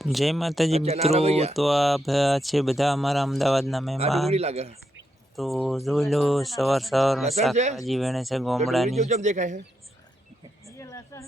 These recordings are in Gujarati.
જય માતાજી મિત્રો તો આ છે બધા અમારા અમદાવાદના મહેમાન. તો જોઈ લો સવાર સવારમાં? શાકભાજી વેણે છે ગોમડાની.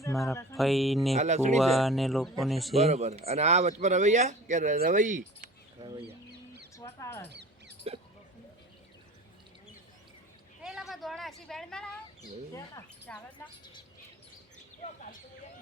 મારા ફઈ ને કુવા? ને લોકોને છે. અને આ વચમાં રવૈયા કે ર-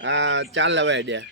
હા ચાલ લવાય ડ્યા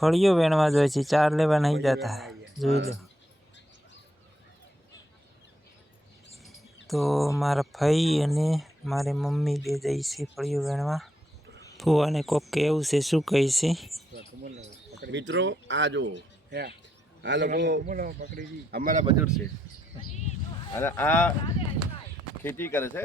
ફળીઓ વેણવા જોઈએ છે. ચાર લેવા નહીં જતા. જોઈ લો. તો મારા ભાઈ અને મારી મમ્મી બે જઈ છે ફળીઓ વેણવા. ફુવાને કોક કેવું છે શું કહી છે? મિત્રો આ જો આ લોકો અમારા બજુર્ગ છે. અને આ ખેતી કરે છે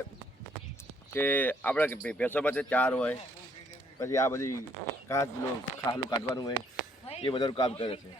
કે આપણે ભેંસો પાસે ચાર હોય પછી આ બધી ઘાસ ખાલું કાઢવાનું હોય. એ બધાનું કામ કરે છે.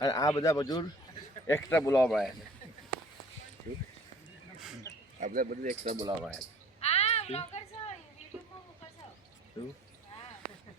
અને આ બધા મજૂર એક્સ્ટ્રા બોલાવવા આવ્યા છે. આ બધા બધું એક્સ્ટ્રા બોલાવવા આવ્યા છે.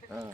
હા.